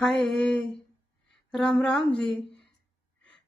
हाय. राम राम जी.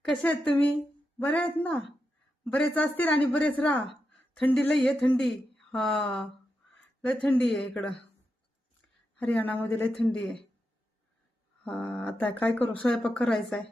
कसे आहेत तुम्ही? बरे आहेत ना? बरेच असतील आणि बरेच राहा. थंडी लई आहे थंडी. हा. लय थंडी आहे इकडं. हरियाणामध्ये लय थंडी आहे. हा आता काय करू? स्वयंपाक करायचा आहे.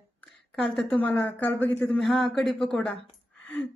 काल तर तुम्हाला काल बघितले तुम्ही. हा कढी पकोडा.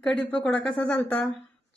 कढी पकोडा कसा झालता?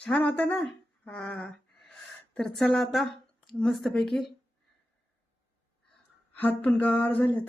छान होता ना? हा. तर चला आता मस्तपैकी. हात पण गार झालेत.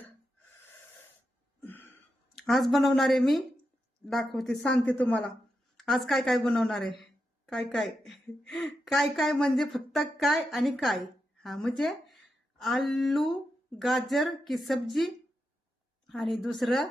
आज बनवणार आहे मी. दाखवते सांगते तुम्हाला. आज काय काय बनवणार आहे? काय काय? काय काय म्हणजे फक्त काय आणि काय? हा म्हणजे आलू गाजर की सब्जी आणि दुसरं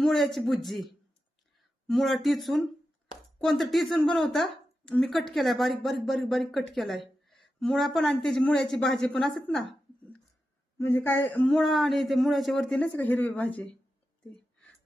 मुळ्याची भुज्जी मुळा टिचून. कोणतं टिचून बनवता? मी कट केलाय बारीक बारीक बारीक बारीक कट केलाय. मुळा पण आणि त्याची मुळ्याची भाजी पण असत ना. म्हणजे काय मुळा आणि ते मुळ्याच्या वरती नाही का हिरवी भाजी. ते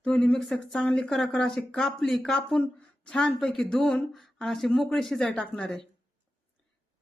दोन्ही मिक्स चांगली करा करा अशी कापली कापून छानपैकी धुवून आणि अशी मोकळी शिजाय टाकणार आहे.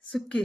सुक्की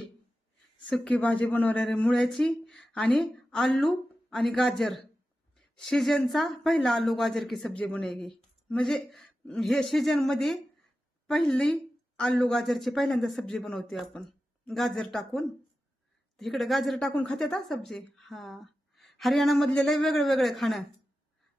सुक्की भाजी बनवणार आहे मुळ्याची आणि आलू आणि गाजर. सीजनचा पहिला आलू गाजर की सब्जी बनेगी. म्हणजे हे सीजनमध्ये पहिली आलू गाजरची पहिल्यांदा सब्जी बनवते आपण. गाजर टाकून. इकडे गाजर टाकून खाते हा सब्जी. हा. हरियाणामधले लय वेगळे वेगळं खाणं.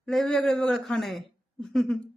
लय वेगळं वेगळं खाणं आहे.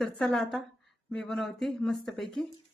तर चला आता मी बनवते मस्तपैकी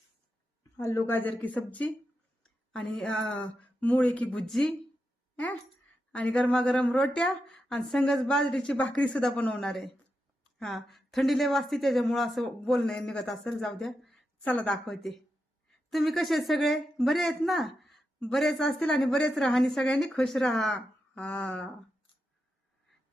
आलू गाजर की सब्जी आणि मुळी की भुजी हं? आणि गरमागरम रोट्या आणि संगच बाजरीची भाकरी सुद्धा बनवणार आहे. हा. थंडी लय वाजते त्याच्यामुळं असं बोलणं निघत असेल. जाऊ द्या. चला दाखवते. तुम्ही कसे आहेत सगळे? बरे आहेत ना? बरेच असतील आणि बरेच राहा आणि सगळ्यांनी खुश राहा. हा.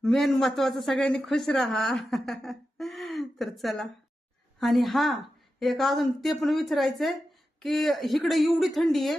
मेन महत्वाचं सगळ्यांनी खुश राहा. तर चला. आणि हा एक अजून ते पण विचारायचंय की इकडे एवढी थंडी आहे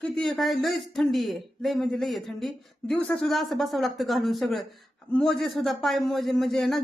किती आहे काय? लयच थंडी आहे. लय म्हणजे लय आहे थंडी. दिवसा सुद्धा असं बसावं लागतं घालून सगळं. मोजे सुद्धा पाय मोजे म्हणजे ना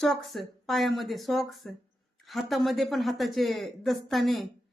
सॉक्स पायामध्ये सॉक्स हातामध्ये पण हाताचे दस्ताने.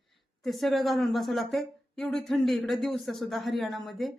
ते सगळं घालून बसावं लागते एवढी थंडी इकडे दिवसा सुद्धा हरियाणामध्ये.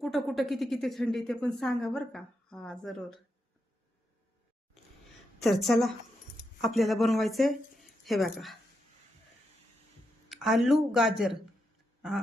कुठं कुठं किती किती थंडी ते पण सांगा बरं का? हा जरूर. तर चला आपल्याला बनवायचंय हे बघा. आलू गाजर.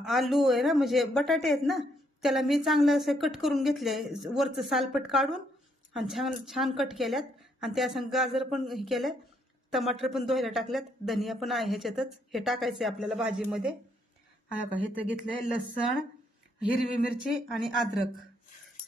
आलू आहे ना म्हणजे बटाटे आहेत ना त्याला मी चांगलं असं कट करून घेतले वरचं सालपट काढून आणि छान छान कट केल्यात. आणि त्यासंग गाजर पण हे केलंय. टमाटर पण धुवायला टाकल्यात. धनिया पण आहे ह्याच्यातच. हे टाकायचं आहे आपल्याला भाजीमध्ये. हा का हे तर घेतलंय. लसण हिरवी मिरची आणि अद्रक.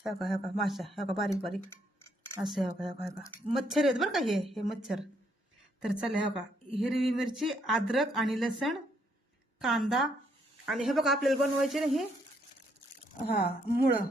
हे का हे का माशा. हे का बारीक बारीक. असं हे का हे का हे का. मच्छर आहेत बरं का हे हे मच्छर. तर चला हे का. हिरवी मिरची अद्रक आणि लसण कांदा. आणि हे बघा आपल्याला बनवायचे ना हे? हा मुळं.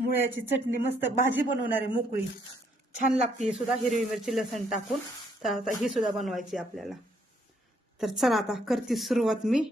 मुळ्याची चटणी मस्त भाजी बनवणार आहे मोकळी. छान लागते सुद्धा. हिरवी मिरची लसण टाकून. तर आता ही सुद्धा बनवायची आपल्याला. तर चला आता करते सुरुवात मी.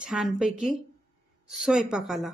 छानपैकी स्वयंपाकाला.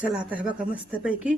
चला आता हे बघा मस्तपैकी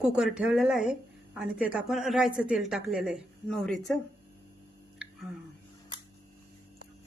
कुकर ठेवलेला आहे आणि त्यात आपण रायचं तेल टाकलेलं आहे मोहरीचं हां.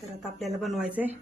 तर आता आपल्याला बनवायचं आहे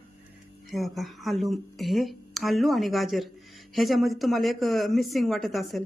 हे बघा आलू हे आलू आणि गाजर. ह्याच्यामध्ये तुम्हाला एक मिसिंग वाटत असेल.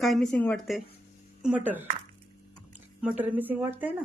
काय मिसिंग वाटतंय? मटर. मटर मिसिंग वाटतंय ना?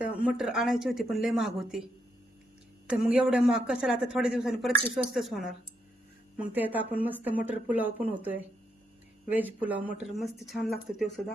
तर मटर आणायची होती पण लय महाग होती. तर मग एवढ्या महाग कशाला? आता थोड्या दिवसांनी परत स्वस्तच होणार. मग त्यात आपण मस्त मटर पुलाव पण होतोय. व्हेज पुलाव मटर मस्त छान लागतो तो सुद्धा.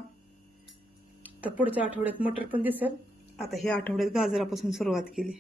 तर पुढच्या आठवड्यात मटर पण दिसेल. आता ह्या आठवड्यात गाजरापासून सुरुवात केली.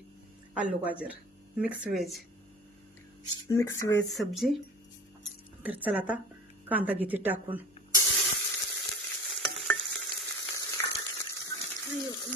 आलू गाजर मिक्स व्हेज मिक्स व्हेज सब्जी. तर चला आता कांदा घेते टाकून.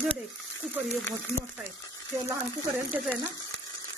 जडे कुकर एक मोठ मोठा आहे. ते लहान कुकर आहे त्याचं आहे ना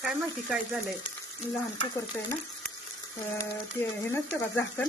काय माहिती काय झालंय. लहान कुकरचं आहे ना ते हे नसतं का झाकण?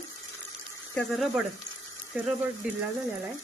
त्याचं रबड ते रबड ढिल्ला झालेला आहे.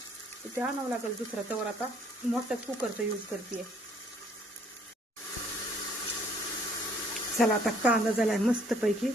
ते आणावं लागेल दुसरा तवर आता. मोठ्या कुकरचा यूज करते चला आता कांदा झालाय मस्तपैकी.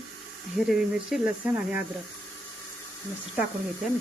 हिरवी मिरची लसण आणि अद्रक. मस्त टाकून घेते मी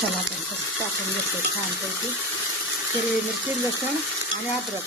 चला टाकून घेतो छानपैकी. हिरवी मिरची लसण आणि अद्रक.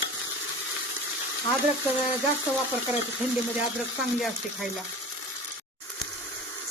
अद्रकचा जास्त वापर करायचा थंडीमध्ये अद्रक चांगली असते खायला.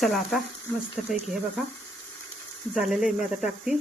चला आता मस्तपैकी हे बघा. झालेलं आहे मी आता टाकते.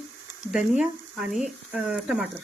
धनिया आणि टमाटर.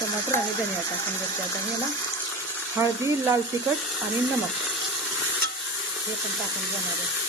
टमाटर आणि धनिया टाकून घेते आता ह्याला. हळदी लाल तिखट आणि नमक. हे पण टाकून घेणार आहे.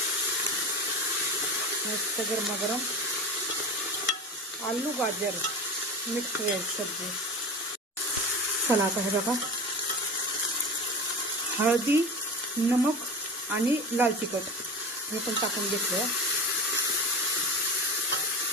मस्त गरमागरम आलू गाजर मिक्स व्हेज सब्जी. चला आता हे बघा. हळदी नमक आणि लाल तिखट हे पण टाकून घेतलं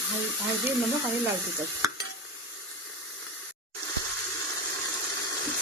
हळ- हळदी नमक आणि लाल तिखट.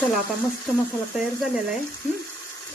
चला आता मस्त मसाला तयार झालेला आहे. हं?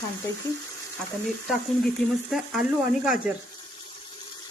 छानपैकी. आता मी टाकून घेते मस्त आलू आणि गाजर.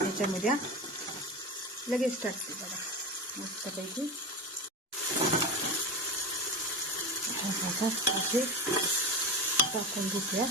याच्यामध्ये लगेच टाकते बघा. मस्तपैकी. असे टाकून घेते.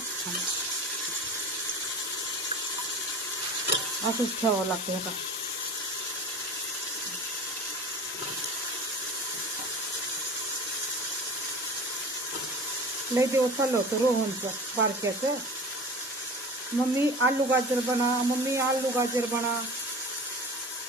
असंच ठेवावं लागतं का लय दिवस चाललं होतं रोहनचं बारक्याचं. मम्मी आलू गाजर बना मम्मी आलू गाजर बना.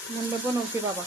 म्हणलं बनवते बाबा.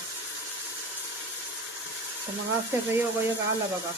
तर मग आज त्याचा योग योग आला बघा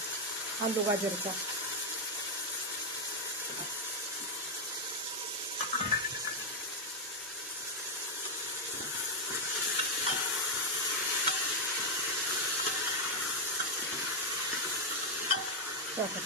आलू गाजरचा.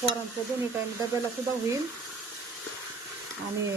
पोरांचं दोन्ही टाईम डब्याला सुद्धा होईल. आणि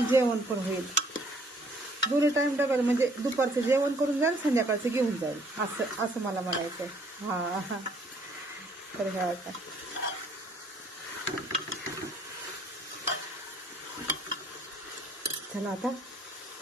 जेवण पण होईल. दोन्ही टाईम डब्याला म्हणजे दुपारचं जेवण करून जाईल संध्याकाळचं घेऊन जाईल. असं असं मला म्हणायचं हां. हां तर हे आता चला आता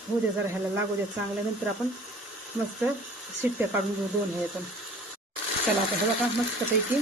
होऊ दे जरा ह्याला लागू दे चांगल्या नंतर आपण मस्त शिट्ट्या काढून घेऊ दोन हे पण. चला आता हे बघा मस्तपैकी.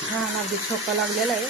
छान अगदी छोका लागलेला आहे.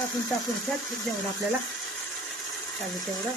आपण टाकून त्यात जेवढं आपल्याला तेवढं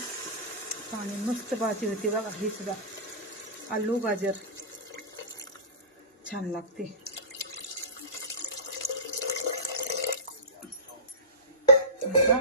पाणी मस्त भाजी होती बघा, ही सुद्धा. आलू, गाजर. छान लागते. आता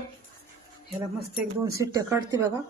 ह्याला मस्त एक दोन शिट्ट्या काढते बघा.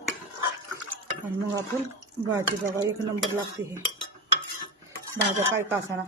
आणि मग आपण भाजी बघा, एक नंबर लागते ही. भाज्या काय का असाना.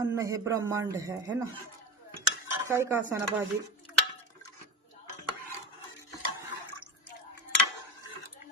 अन्न हे ब्रह्मांड है है ना? काही का असाना भाजी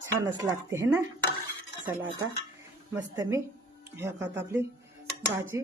छानच लागते हे ना चला आता मस्त मी ह्या खात आपली भाजी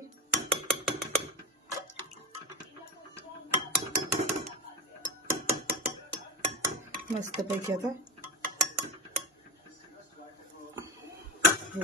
मस्तपैकी आता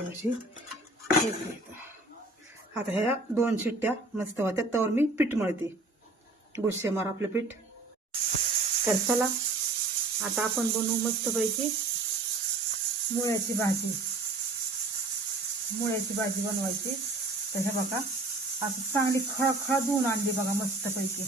अशी आता. आता ह्या दोन शिट्ट्या मस्त होत्या तर मी पीठ मळते गुस्से मार आपलं पीठ. तर चला आता आपण बनवू मस्तपैकी मुळ्याची भाजी. मुळ्याची भाजी बनवायची. तर हे बघा आता चांगली खळखळा धुवून आणली बघा मस्तपैकी.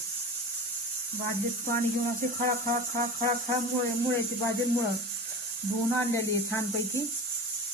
भाजीत पाणी घेऊन असे खळा खळा खळा मुळे मुळ्याची भाजी मुळं धुवून आणलेली आहे छानपैकी.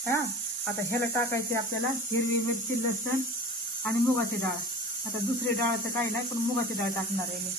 हा? आता ह्याला टाकायची आपल्याला हिरवी मिरची लसण आणि मुगाची डाळ. आता दुसरी डाळ तर काही नाही पण मुगाची डाळ टाकणार आहे मी.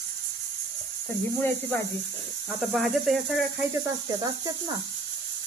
तर ही मुळ्याची भाजी. आता भाज्या तर ह्या सगळ्या खायच्याच असतात असतात ना.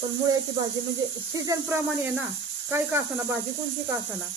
पण मुळ्याची भाजी म्हणजे सीजनप्रमाणे आहे ना. काय का असना भाजी कोणती का असना.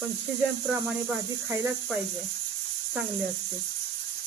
पण सीजनप्रमाणे भाजी खायलाच पाहिजे. चांगली असते.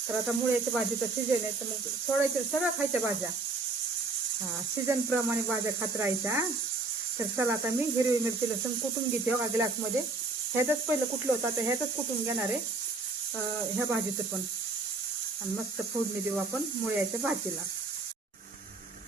तर आता मुळ्याच्या भाजीचा सीजन आहे तर मग सोडायच्या सगळ्या खायच्या भाज्या. हां सीजनप्रमाणे भाज्या खात राहायच्या. तर चला आता मी हिरवी मिरची लसूण कुटून घेते हो ग्लासमध्ये ह्यातच पहिलं कुठलं होतं? आता ह्यातच कुठून घेणार आहे? ह्या भाजीचं पण. आणि मस्त फोडणी देऊ आपण मुळ्याच्या भाजीला.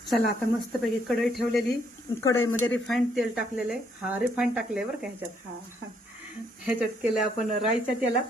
चला आता मस्तपैकी कढई ठेवलेली. कढईमध्ये रिफाईंड तेल टाकलेलं आहे. हा रिफाईंड टाकले बरं का ह्याच्यात? हा हा. ह्याच्यात केलं आपण राईच्या तेलात.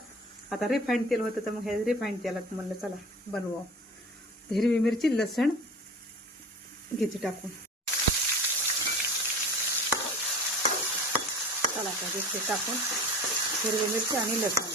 आता रिफाईंड तेल होतं तर मग हे रिफाईंड तेलात म्हणलं चला बनवू. हिरवी मिरची लसण घेते टाकून. मसाला पाहिजे टाकून हिरवी मिरची आणि लसूण.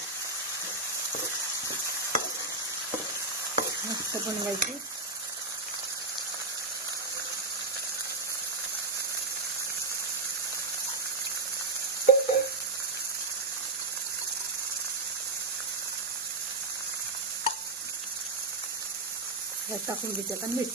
मस्त बनवायची. टाकून घेतात मीठ.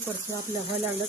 कुकरचं आपल्या व्हायला लागलं.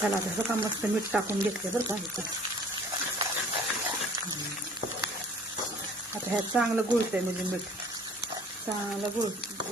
त्याला आता का मस्त मीठ टाकून घेतले बरं का आता ह्यात चांगलं गुळतंय म्हणजे मीठ. चांगलं गुळ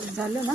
झालं ना?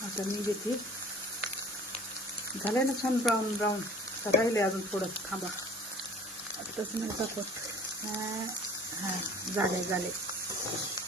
आता मी घेते. झालंय ना छान ब्राऊन ब्राऊन. तर राहिले अजून थोडं थांबा. आता तसं नाही टाकत. हां झाले झाले.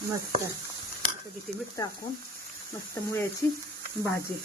मस्त. किती मीठ टाकून मस्त मुळ्याची भाजी.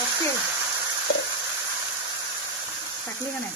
ओके. टाकली का नाही?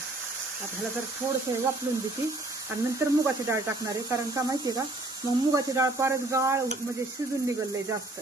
आता ह्याला जर थोडंसं वापरून देते आणि नंतर मुगाची डाळ टाकणार आहे. कारण का माहिती आहे का? मग मुगाची डाळ फारच गाळ म्हणजे शिजून निघललंय जास्त.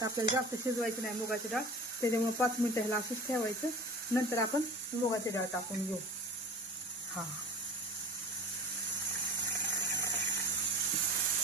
तर आपल्याला जास्त शिजवायची नाही मुगाची डाळ. त्याच्यामुळे पाच मिनटं ह्याला असंच ठेवायचं. नंतर आपण मुगाची डाळ टाकून घेऊ. हां.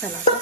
चला आता.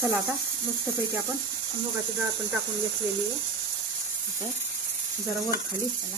चला आता. मस्तपैकी आपण मुगाची डाळ पण टाकून घेतलेली आहे. आता जरा वर खाली त्याला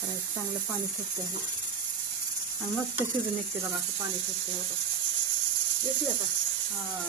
करायचं चांगलं पाणी सुटते आहे आणि मस्त शिजून निघते बघा असं पाणी सुटते होतं घेतलं का? हां.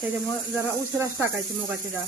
त्याच्यामुळं जरा उशिराच टाकायची मुगाची डाळ.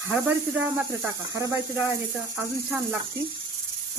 हरभऱ्याची डाळ मात्र टाका. हरभऱ्याची डाळ आहे तर अजून छान लागती.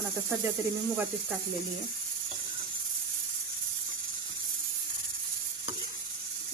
पण आता सध्या तरी मी मुगाचीच टाकलेली आहे.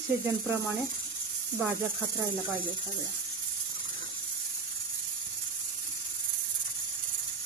सीजनप्रमाणे भाज्या खात राहायला पाहिजे सगळ्या.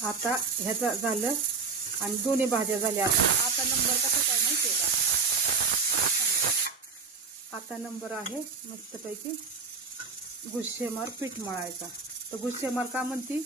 आता ह्याचं झालं आणि दोन्ही भाज्या झाल्या. आता आता नंबर कसा काय माहिती आहे का? आता नंबर आहे मस्तपैकी गुस्सेमार पीठ मळायचा. तर गुस्सेमार का म्हणती?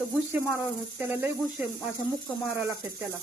तर गुस्से मारावं त्याला लय गुस्से अशा मुक्क मारावं लागतात त्याला.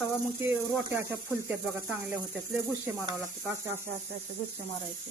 तेव्हा मग ते रोट्या अशा फुलत्यात बघा चांगल्या होत्यात. लय गुस्से मारावं लागतात. असे असे असे असे गुस्से मारायचे.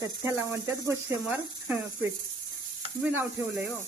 तर त्याला म्हणतात गुस्सेमार पीठ. मी नाव ठेवलंय हो.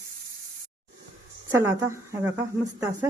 चला आता हे बघा मस्त असं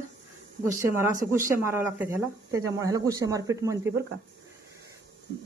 गुस्से मारा असं गुस्से मारावं लागतात ह्याला. त्याच्यामुळे ह्याला गुस्से मारपीठ म्हणते बरं का.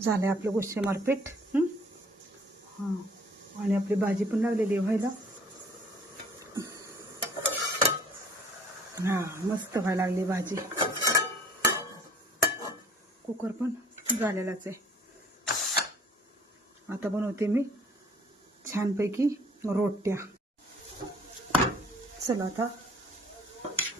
झालं आपलं गुस्से मारपीठ हां? आणि आपली भाजी पण लागलेली व्हायला. हां मस्त व्हायला लागली भाजी. कुकर पण झालेलाच आहे. आता बनवते मी छानपैकी रोट्या. चला आता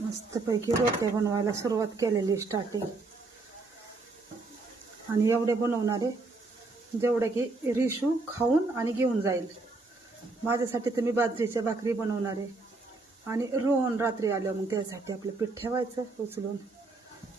मस्तपैकी रोट्या बनवायला सुरुवात केलेली स्टार्टिंग आणि एवढे बनवणारे जेवढे की रिशू खाऊन आणि घेऊन जाईल. माझ्यासाठी तर मी बाजरीच्या भाकरी बनवणार आहे. आणि रोहन रात्री आलं मग त्यासाठी आपलं पीठ ठेवायचं उचलून.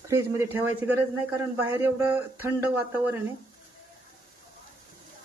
फ्रीजमध्ये ठेवायची गरज नाही कारण बाहेर एवढं थंड वातावरण आहे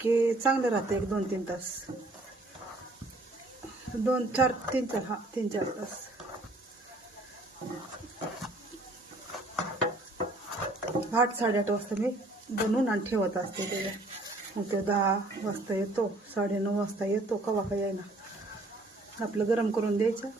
की चांगलं राहतं एक दोन तीन तास. दोन चार तीन चार हां तीन चार तास. आठ साडेआठ वाजता मी बनवून आणि ठेवत असते त्याला. मग ते दहा वाजता येतो साडेनऊ वाजता येतो कवा का येईना. आपलं गरम करून द्यायचं.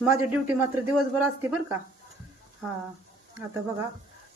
माझी ड्युटी मात्र दिवसभर असते बरं का. हां आता बघा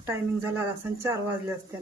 टायमिंग झाला असं चार वाजले असते.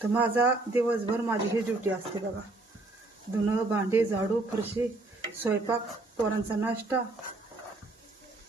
तर माझा दिवसभर माझी ही ड्युटी असते बघा. धुणं भांडे झाडू फरशी स्वयंपाक पोरांचा नाश्ता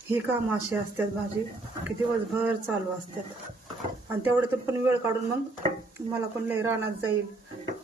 ही काम अशी असतात माझी की दिवसभर चालू असतात. आणि तेवढं पण वेळ काढून मग मला पण लई रानात जाईल.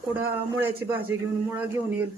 कुठं मुळ्याची भाजी घेऊन मुळं घेऊन येईल.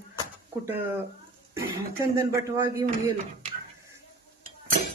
कुठं चंदन बटवा घेऊन गेलो.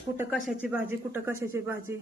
कुठं कशाची भाजी कुठं कशाची भाजी?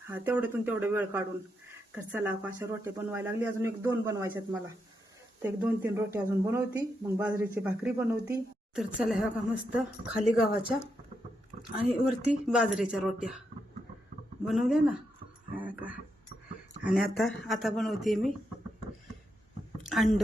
हा तेवढ्यातून तेवढा वेळ काढून. तर चला अशा रोट्या बनवायला लागली. अजून एक दोन बनवायच्यात मला. तर एक दोन तीन रोट्या अजून बनवती. मग बाजरीची भाकरी बनवती. तर चला ह्या का मस्त खाली गावाच्या आणि वरती बाजरीच्या रोट्या. बनवल्या ना? हा का? आणि आता आता बनवते मी अंड.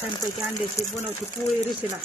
छानपैकी अंड्याची बनवते पोळी रिशीला.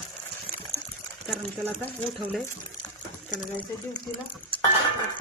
कारण त्याला आता उठवलंय. त्याला जायचं ड्युटीला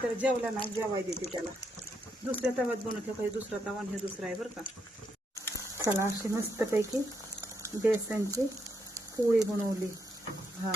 तर जेवला ना जेवाय देते त्याला. दुसऱ्या तव्यात बनवते काही दुसरा तवा हे दुसरा आहे बरं का. चला अशी मस्तपैकी बेसनची पोळी बनवली. हां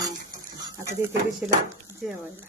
आता देते रिशीला जेवायला.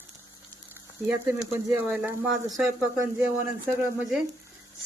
या तुम्ही पण जेवायला. माझं स्वयंपाक आणि जेवण आणि सगळं म्हणजे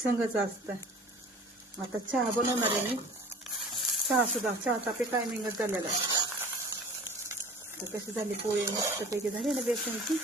संघच असतं. आता चहा बनवणार आहे मी. चहा सुद्धा चहाचा पे टायमिंगच झालेला आहे. तर कशी झाली पोळी मस्तपैकी झाली ना बेसनची?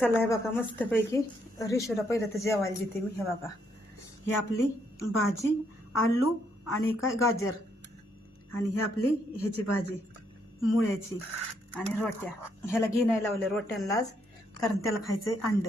चला हे बघा मस्तपैकी रिशोला पहिलं तर जेवायला देते मी हे बघा. ही आपली भाजी आलू आणि काय गाजर. आणि ही आपली ह्याची भाजी मुळ्याची आणि रोट्या. ह्याला घे नाही लावल्या रोट्यांना आज कारण त्याला खायचं आहे अंड.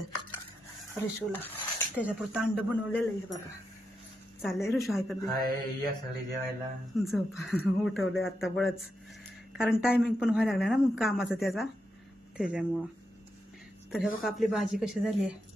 रिशूला. त्याच्यापुरतं अंड बनवलेलं आहे हे बघा. चाललंय रिशू आहे पण हाय या सगळे जेवायला. झोप. उठवलंय आत्ता बळच. कारण टायमिंग पण व्हायला लागला ना मग कामाचा त्याचा. त्याच्यामुळं. तर हे बघा आपली भाजी कशी झाली आहे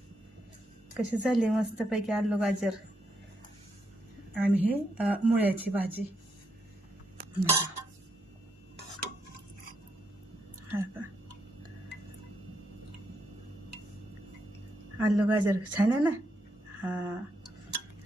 कशी झाली आहे मस्तपैकी आलू गाजर. आणि हे मुळ्याची भाजी. हा का? आलू गाजर छान आहे ना? हा.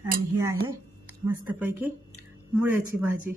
आणि ही आहे मस्तपैकी मुळ्याची भाजी.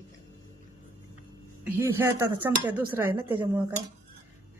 ही ह्यात आता चमचा दुसरा आहे ना त्याच्यामुळं काय?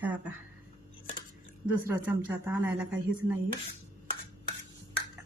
हा का? दुसरा चमचा आता आणायला काही हेच नाही आहे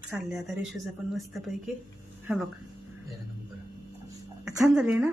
चालले आता रेशूचं पण मस्तपैकी. हा बघ. छान झाली ना?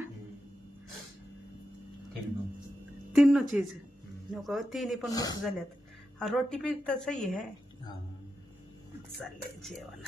तीन चीज. नको तिन्ही पण मस्त झाल्यात. हा रोटी बी तर सही आहे. चाललंय जेवण.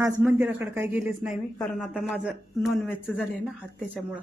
आज मंदिराकडे काही गेलेच नाही मी कारण आता माझं नॉनव्हेजचं झालंय ना हात त्याच्यामुळं.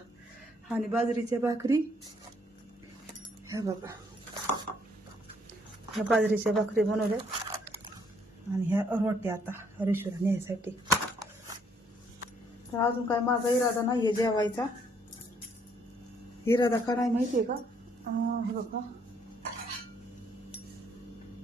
आणि बाजरीच्या भाकरी. ह्या बघा. ह्या बाजरीच्या भाकरी बनवल्यात. आणि ह्या रोट्या आता हरीश्वरा न्यायसाठी. तर अजून काय माझा इरादा नाही आहे जेवायचा. इरादा का नाही माहिती आहे का हे बघा.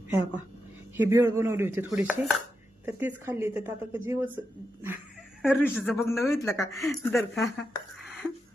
ह्या बघा. ही भेळ बनवली होती थोडीशी. तर तीच खाल्ली. तर आता का जीवच ऋषीचं बघणं होईल का? दर का.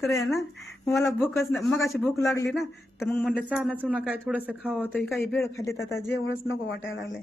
तर आहे ना मला भूकच नाही. मग अशी भूक लागली ना तर मग म्हणलं चाना चुना काय थोडंसं खावं तर काही भेळ खाल्ली. तर आता जेवणच नको वाटायला लागले.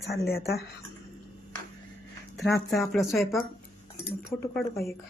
चालले आता. तर आजचा आपला स्वयंपाक फोटो काढू का एक?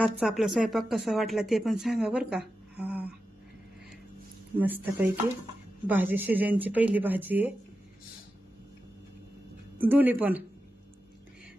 आजचा आपला स्वयंपाक कसा वाटला ते पण सांगा बरं का. हा. मस्तपैकी. भाजी शिजायची पहिली भाजी आहे. दोन्ही पण.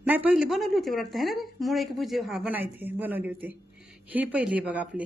नाही पहिली बनवली होती वाटतं आहे ना रे? मुळे की भुजी हा बनायचे बनवली होती. ही पहिली बघ आपली.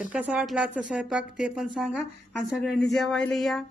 तर कसा वाटला आजचा स्वयंपाक ते पण सांगा. आणि सगळ्यांनी जेवायला या.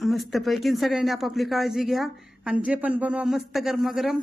मस्तपैकी सगळ्यांनी आपापली काळजी घ्या. आणि जे पण बनवा मस्त गरमागरम.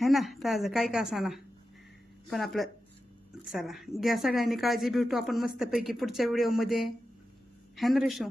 है ना? ताजं काय का असाना पण आपलं चला. घ्या सगळ्यांनी काळजी भेटू आपण मस्तपैकी पुढच्या व्हिडिओमध्ये है ना रेशू?